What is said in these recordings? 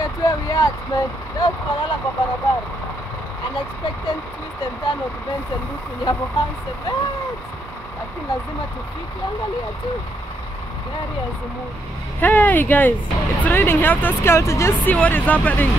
at where we are at, man. Leo tunalala kwa barabara. Unexpected twist and turn of events and look kwenye hapo hanse. Lakini lazima tufike, angalia tu. Gari hazimudi. Hey guys, it's raining helter skelter. Just see what is happening.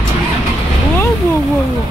Whoa, whoa, whoa, whoa.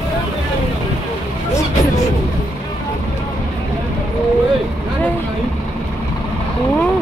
Whoa,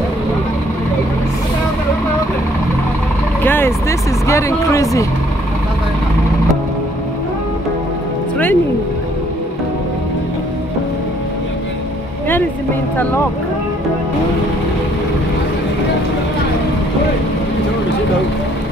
whoa, Guys, this is getting crazy. It's raining. Gari zimeinterlock.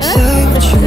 Say what you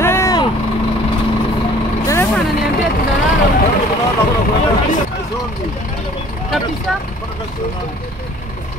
Hey. Dereva ananiambia tunalala huko. kabisa.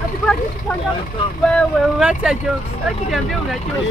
Hatupati kupanda. Wewe uacha jokes. Akiniambia una jokes.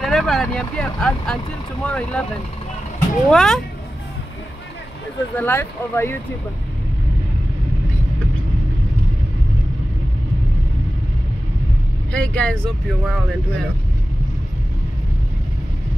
Dereva ananiambia "Un- until tomorrow 11. What? This is the life of a YouTuber. Hey guys, hope you're well and well.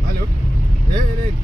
Hallo? Nee, nee, nee.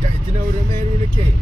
Kijk, je you know mij doen ik.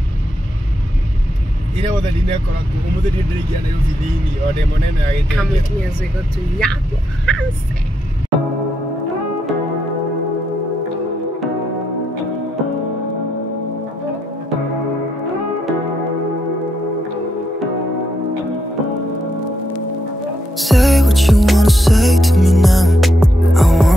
Ira wothe ndine koraku umuthi ndindirigya Nairobi thiini o ndä må nene agä tembea. Kamwä kinya cigo.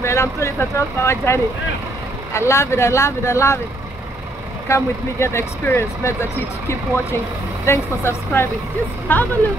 Man, I'm 20 to 12 hour journey. I love it, I love it, I love it. Come with me, get the experience. Let's teach. Keep watching. Thanks for subscribing. Just have a look.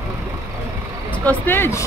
Tuko stage.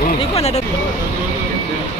Niko na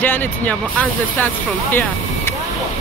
Journey to Nyabohanse starts from here.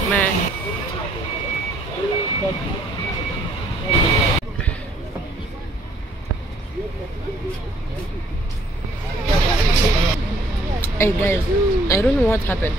Man. Hey guys, I don't know what happened.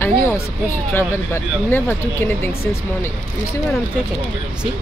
I knew I was supposed to travel, but never took anything since morning. You see what I'm taking? See?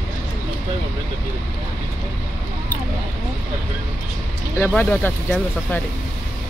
Na bado hata hatujaanza safari.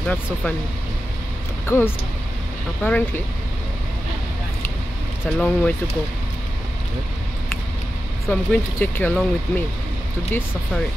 That's so funny. Because apparently it's a long way to go. So I'm going to take you along with me to this safari.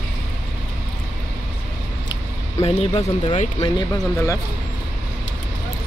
My neighbors on the right, my neighbors on the left.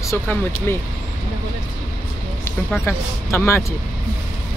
So come with me. Mpaka tamati.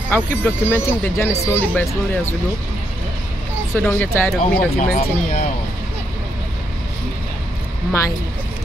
I'll keep documenting the journey slowly by slowly as we go. So don't get tired of me documenting my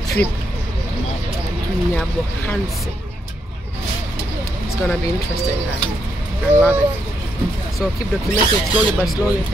trip to Nyabohansi. It's gonna be interesting. I, I love it. So keep documenting slowly by slowly.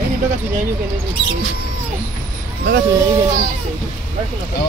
au,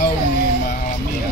au ni maharamia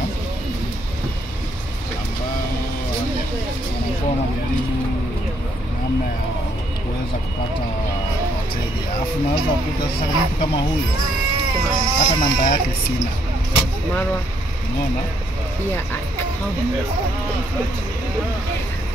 ambao wanakuwa wanajaribu namna ya kuweza kupata wateja, alafu naweza kuta sasa mtu kama huyo hata namba yake sina, Marwa, unaona? Yeah, I come.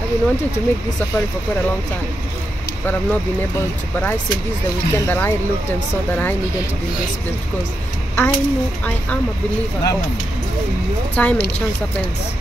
I've been wanting to make this safari for quite a long time, but I've not been able to. But I said this the weekend that I looked and saw that I needed to be in this place because I know I am a believer of time and chance happens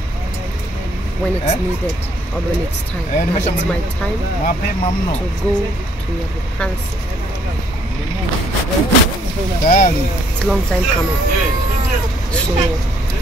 when it's Eh? needed or when it's time. Eh, And it's my time to go to Nyabu Hansen. tayari It's a long time coming. So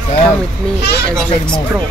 come with me as we explore.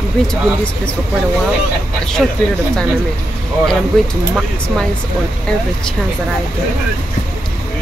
I'm going to be in this place for quite a while, a short period of time I mean, and I'm going to maximize on every chance that I get.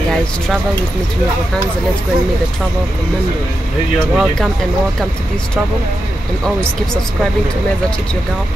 Guys, guys, travel with me to Hands. And let's go and meet the travel commando. Welcome and welcome to this travel. And always keep subscribing to Meza Tito Your Girl.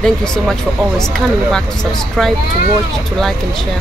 Thank you so much for always coming back to subscribe, to watch, to like and share.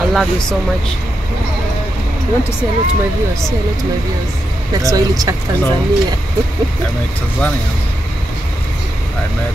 I love you so much. You want to say hello to my viewers? Say hello to my viewers. Na Kiswahili cha Tanzania. I met Tanzania. I met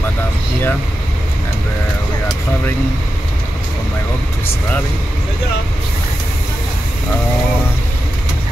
Madam here, and uh, we are traveling from Nairobi to Sirari. Uh,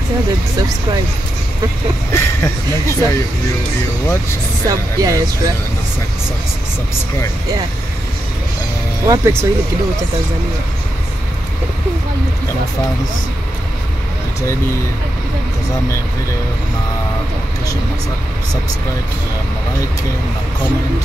Tell them to subscribe. Make sure you, you, you watch and, Sub- uh, and, yeah, uh, yes, sure. and su- su- subscribe. Yeah. Wape Kiswahili kidogo cha Tanzania. Hello fans, jitahidi tazame video na kisha na su- subscribe, uh, na like na comment,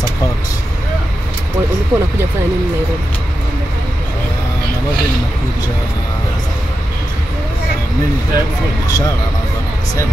support. Ul- Ulikuwa unakuja kufanya nini Nairobi? Uh, Nairobi nimekuja uh, mimi biashara nasema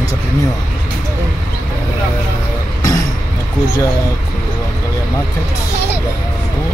entrepreneur. Uh, nakuja kuangalia market ya nguo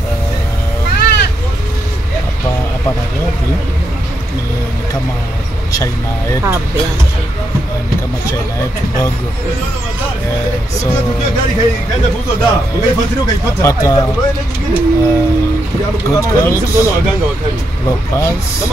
Uh, hapa hapa Nairobi ni kama China yetu. Uh, ni kama China yetu ndogo. Uh, so pata uh, good quality, low price.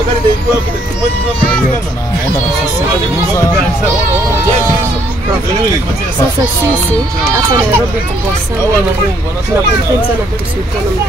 Hiyo tunaenda na sisi kuuza. Sasa sisi hapa Nairobi tuko sana, tuna complain sana kuhusu economy.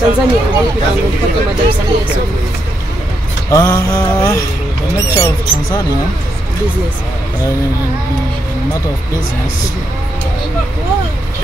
Tanzania iko vipi tangu mpaka Madam Samia Suluhu Uh, the nature of Tanzania, business? uh, in, in matter of business,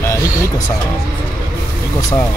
uh, iko iko sawa, iko sawa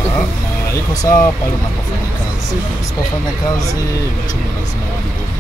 na iko sawa pale unapofanya kazi. Usipofanya kazi, uchumi lazima wa mgumu,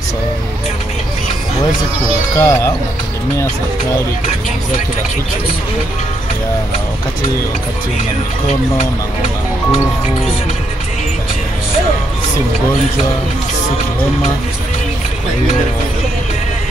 so huwezi kukaa unategemea serikali kutengenezea kila kitu ya wakati wakati una mikono na una nguvu eh, si mgonjwa, si kilema. Kwa hiyo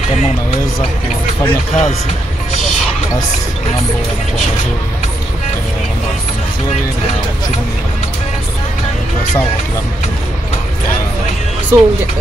kama unaweza kufanya kazi, basi mambo yanakuwa mazuri, Eh, mazuri na uchumi unakuwa sawa kwa kila mtu. So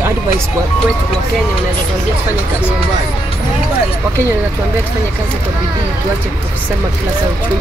advice kwa Kenya, unaweza tuambia tufanye kazi kwa Kenya, unaweza tuambia tufanye kazi kwa bidii, tuache kusema kila saa uchumi.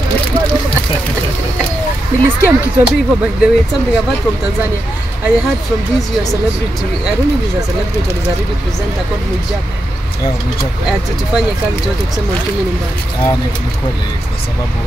Nilisikia mkituambia hivyo by the way, something I've from Tanzania. I heard from this your celebrity, I don't know if he's a celebrity or he's a radio presenter called Mujaku. Yeah, Mujaku. Ati tufanye kazi tuweke kusema uchumi ni mbaya. Ah, ni, ni kweli kwa sababu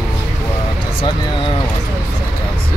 wa Tanzania wanafanya kazi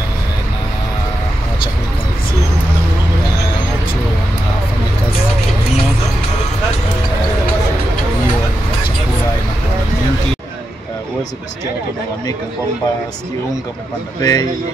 eh, na hawachagui kazi eh, watu wanafanya kazi za kilimo eh, hiyo chakula inakuwa Eh, huwezi kusikia watu wanalalamika kwamba sijui unga umepanda bei,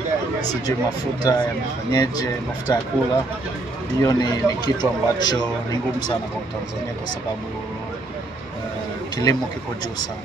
sijui mafuta yamefanyeje, mafuta ya kula. Hiyo ni, ni kitu ambacho ni ngumu sana kwa Tanzania kwa sababu uh, kilimo kiko juu sana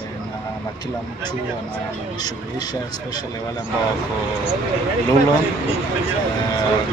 eh, na, na kila mtu ana- anajishughulisha especially wale ambao wako Lulo eh,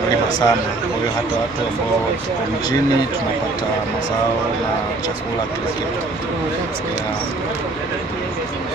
wanalima sana. Kwa hiyo hata watu ambao tuko mjini tunapata mazao na chakula kila kitu. Oh. Yeah.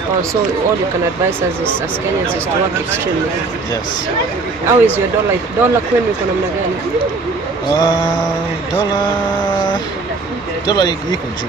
Oh, so all you can advise us is, as Kenyans is to work extremely. Yes. How is your dollar? Dollar kwenu iko namna gani? Uh, dollar dola iko iko juu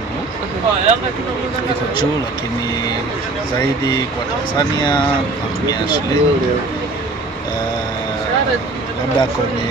iko juu, lakini zaidi kwa Tanzania tunatumia shilingi uh, labda kwenye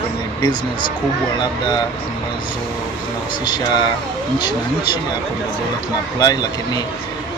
kwenye business kubwa labda ambazo zinahusisha nchi na nchi, hapo ndio dola tuna apply, lakini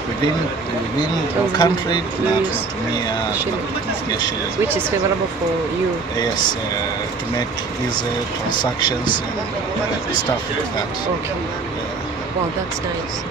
within within our country tuna- tunatumia tunatumia shares Which is favorable for you? Yes, uh, to make easy transactions and uh, stuff like that. Okay. yeah. Wow, that's nice.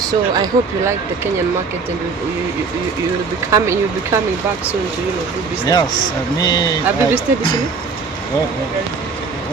Yeah. So I hope you like the Kenyan market and you, you, you, you, will be coming you'll be coming back soon to you know do business. Yes, uh, me. Have you I- visited Italy?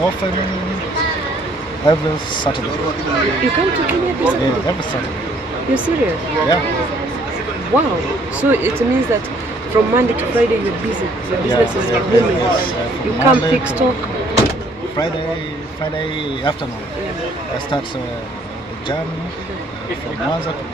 often every Saturday. You come to Kenya every Saturday? Yeah, every Saturday. You're serious? Yeah. Wow. So it means that from Monday to Friday you're busy. Your Yeah, business is yeah, booming. yes, you come Monday pick stock. Friday, Friday afternoon. I start uh, the uh, from Mwanza to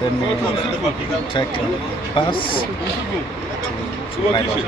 then uh, take a bus to, to Nairobi.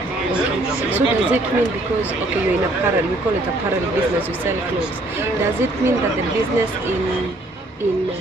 So does it mean because okay you're in apparel, we call it apparel business, you sell clothes. Does it mean that the business in in uh,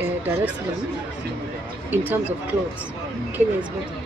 uh, Dar es Salaam, in terms of clothes, Kenya is better?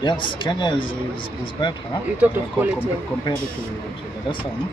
Yes, Kenya is, is, is better You talked of uh, co- quality. com- compared to, to Dar es Salaam.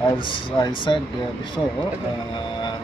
As I said uh, before, uh,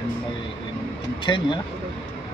in, in, in Kenya,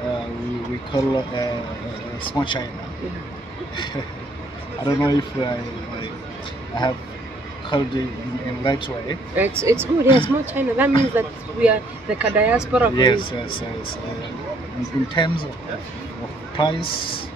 uh, we, we call uh, uh, small China. I don't know if I, I, I have called it in, in right way. It's it's good, yes, small China. That means that we are the diaspora. Yes, yes, yes. Uh, in, in terms of, of, price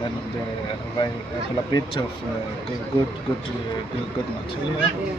and uh, avail- availability of uh, good, good, good, uh, good, good material, Yeah.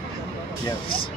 yes.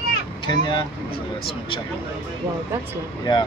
Kenya is a small China. Wow, that's lovely. Yeah,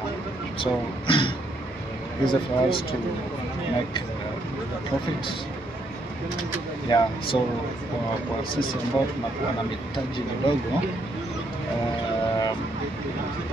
so easy for us to make uh, profit. Yeah, so kwa, kwa sisi ambao tunakuwa na mitaji midogo um,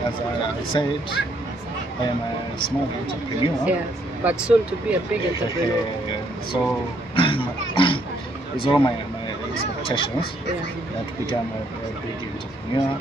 as I said, I am a small entrepreneur. Yeah, but soon to be a big entrepreneur. Okay, so it's all my, my expectations Yeah, that become a, a big entrepreneur.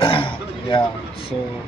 yeah. yeah, so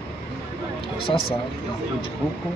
sasa tunakuja huku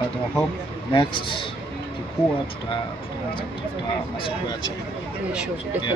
but I hope next kikuwa tuta- tutaanza kutafuta masoko ya China. Sure, definitely.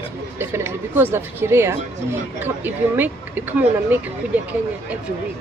Yeah. Definitely. Because nafikiria Mm. if you make kama una make kuja Kenya every week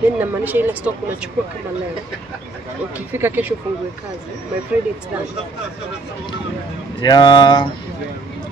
then namaanisha ile stock unachukua kama leo ukifika kesho ufungue kazi My friend it's done. Yeah,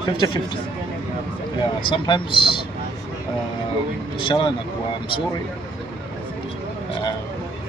50-50. Yeah, sometimes uh, biashara inakuwa mzuri uh,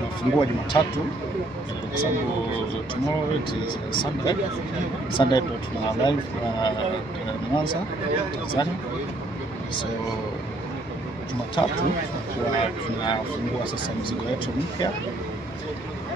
nafungua Jumatatu kwa sababu tomorrow it is Sunday. Sunday ndo tuna live uh, uh, Mwanza Tanzania, so Jumatatu tunakuwa tunafungua sasa mzigo wetu mpya.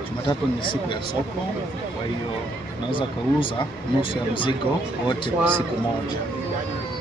Jumatatu ni siku ya soko, kwa hiyo tunaweza kauza nusu ya mzigo wote siku moja.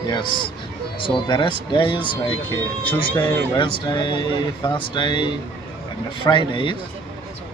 Yes. So the rest days like uh, Tuesday, Wednesday, Thursday and Fridays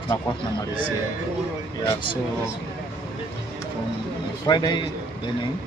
tunamalizia. Yeah, so from Friday then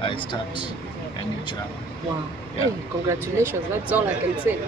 I start a new job. Wow. Yeah. Hey, congratulations. That's all I can say.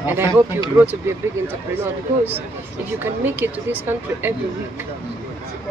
Oh, and I hope you you. grow to be a big entrepreneur because if you can make it to this country every week,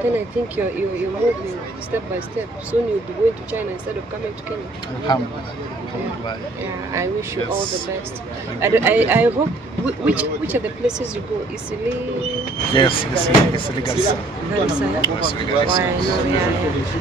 then I think you're, you're, you're moving step by step. Soon you'll be going to China instead of coming to Kenya. Alhamdulillah. Alhamdulillah. Yeah, I wish you all the best. I, I, I hope, which, which are the places you go? Eastleigh, Yes, it's, it's legal. sir. Garissa? Yes. Why, I know, yeah,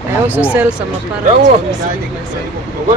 yeah. I also sell some apparel from Eastleigh myself.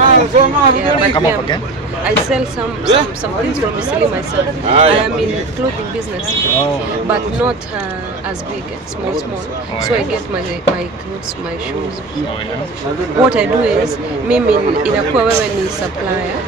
Yeah, but Come up I'm- again. I sell some, some, some things from Eastleigh myself. I am in clothing business. Oh, but not uh, as big, small, small. So I get my my clothes, my shoes. oh yeah. What I do is mimi inakuwa wewe ni supplier,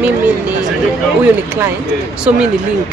mimi ni huyu ni client, so mi ni link.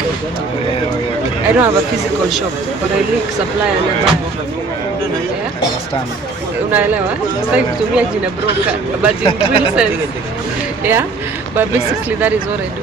I don't have a physical shop, but I link supplier na buyer. Yeah? Unaelewa sitaki kutumia jina broker but in real sense yeah but basically that is what I do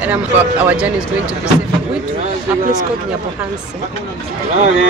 and I'm, our journey is going to be safe. We to a place called Nyabohanse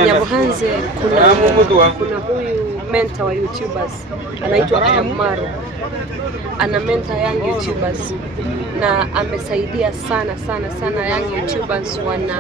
Nyabohanse kuna kuna huyu mentor wa YouTubers anaitwa Ayamaru ana mentor young YouTubers na amesaidia sana sana sana young YouTubers wana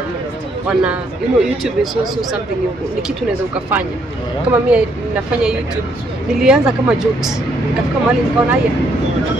wana you know YouTube is also something you, ni kitu unaweza ukafanya. Kama mimi nafanya YouTube nilianza kama jokes. Nikafika mahali nikaona haya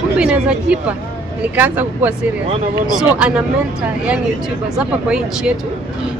kumbe inaweza jipa nikaanza kukua serious so ana mentor young YouTubers hapa kwa hii nchi yetu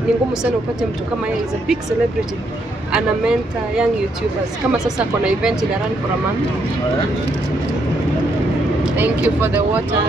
ni ngumu sana upate mtu kama yeye is a big celebrity ana mentor young YouTubers kama sasa ako na event ina run for a month. Thank you for the water.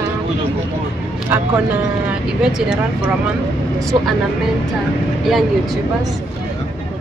Ako na event in run for a month, so ana mentor young YouTubers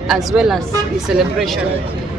as well as the celebration.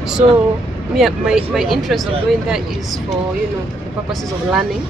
So me, my, my interest of going there is for you know the purposes of learning.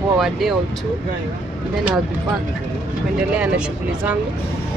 For a day or two. Then I'll be back kuendelea na shughuli zangu.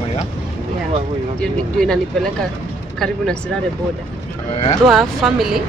Oh yeah. Yeah. Ndio inanipeleka karibu na Sirare border. Oh. Though I have family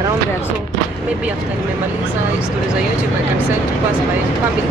around there, so maybe after nimemaliza history za YouTube I can send to pass my family.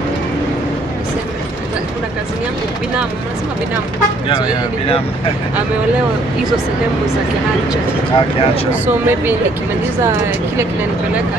Kuna, kazi yangu binamu, unasema binamu Yeah, So, yeah, binamu. ameolewa hizo sehemu za Kihancha, Akiacha. so maybe nikimaliza kile kinanipeleka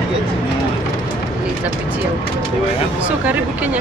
nitapitia huko. So karibu Kenya,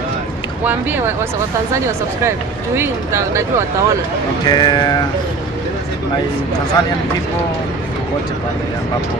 waambie wa- wa- Watanzania wa subscribe juu hii najua wataona. Okay, my Tanzanian people popote pale ambapo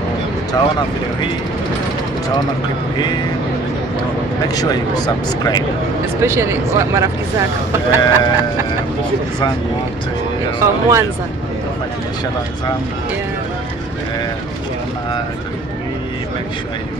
utaona video hii, utaona clip hii, make sure you subscribe. especially marafiki zako Eh, marafiki zangu wote wa Mwanza. wafanyabiashara wenzangu, Yeah, ukiona clip hii, make sure you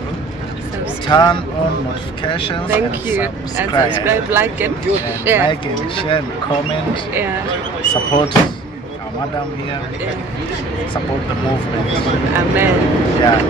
turn on notifications Thank and you. And subscribe. subscribe, like it. And Yeah. like and share and comment. Yeah. Support our madam here. Yeah. Support the movement. Amen. Yeah.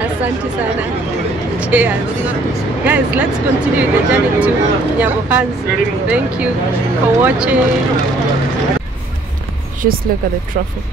Asante sana. Cheers. Guys, let's continue the journey to Nyabohanse. Thank you for watching. Just look at the traffic.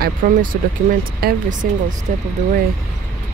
I promise to document every single step of the way.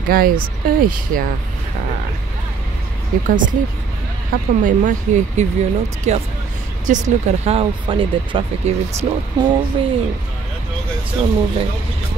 Guys, eh, yeah. ah. You can sleep hapa Mai Mahiu if you're not careful. Just look at how funny the traffic is. It's not moving. It's not moving.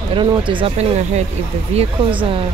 I don't know what is happening ahead. If the vehicles are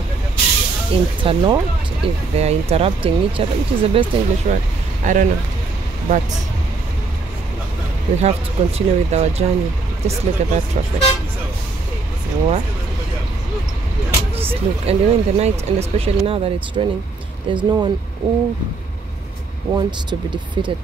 interlocked, if they are interrupting each other, which is the best English word, I don't know. But we have to continue with our journey. Just look at that traffic. Look. And in the night, and especially now that it's raining, there's no one who wants to be defeated.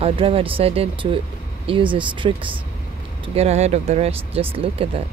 Our driver decided to use his tricks to get ahead of the rest. Just look at that.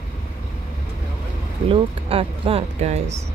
Look at that, guys.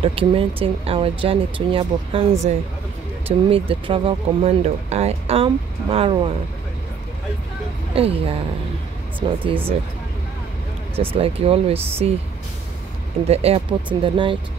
Documenting our journey to Nyabo Hanze to meet the travel commando. I am Marwa. Eh, yeah, it's not easy. Just like you always see in the airport in the night,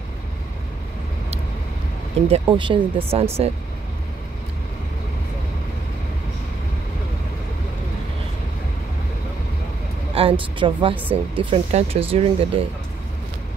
in the ocean in the sunset. and traversing different countries during the day.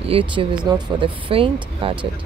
YouTube is not for the faint hearted.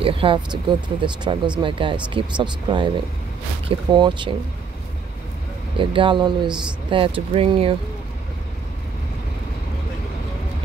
You have to go through the struggles, my guys. Keep subscribing, keep watching. Your girl always there to bring you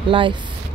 life.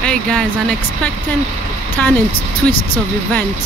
Hey guys, unexpected turn and twists of event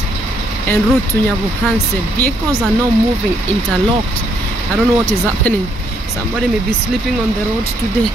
en route to Nyabohanse. Vehicles are now moving interlocked. I don't know what is happening. Somebody may be sleeping on the road today.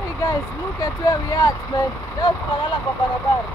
Hey guys, look at where we are, man. Leo tunalala kwa barabara.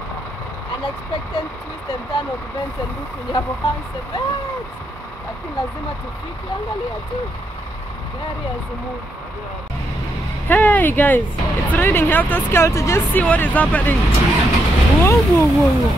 Unexpected twist and turn of events and look in Nyabohanse. Bet. Hey guys, it's raining helter skelter. Just see what is happening. Whoa. Whoa, whoa, whoa,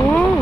whoa.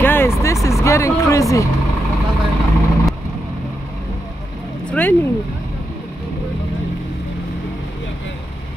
Guys, this is getting crazy. raining.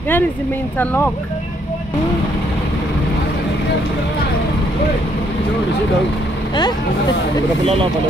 There is the interlock.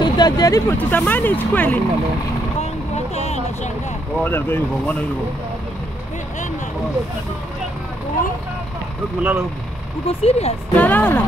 Tu tá jaribu, tu tá manage kweli? Ngoja ndio hivyo, ngoja hivyo. é Ndio mlalo huko. Uko serious? Talala.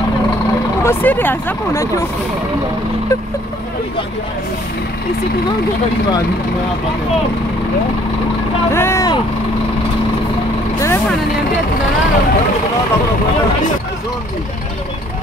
Uko serious? Hapo una joke. unajua. Isikugonge. Hey. Dereva ananiambia tunalala.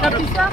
Kabisa.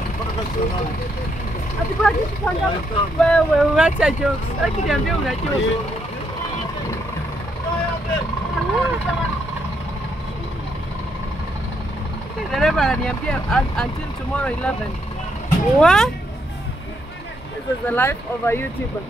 Atibaki kwanza Wewe uacha jokes. Akiniambia una jokes. Dereva ananiambia un- until tomorrow 11. What? This is the life of a YouTuber.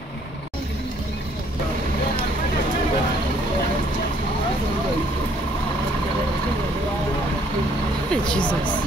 Hey, Jesus.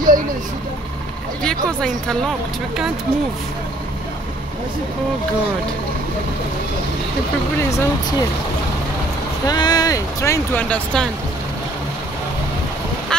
Vehicles are interlocked. We can't move. Oh, God. Everybody is out here. Hey, trying to understand.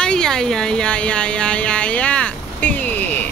Ay, ay, ay, ay, ay, ay, ay, ay.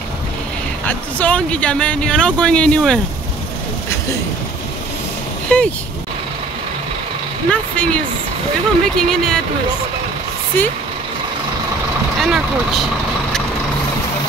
Hatusongi jamani, you're not going anywhere. hey. Nothing is, we're not making any headways. See? And a coach.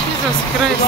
Jesus Christ.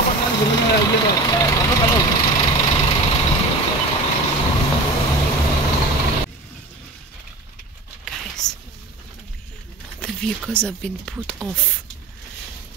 Vehicles have been put off,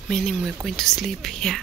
meaning we're going to sleep here.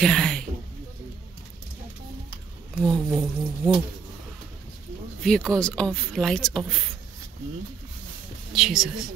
Guy. Whoa, whoa, whoa, whoa. Vehicles off, lights off. Jesus.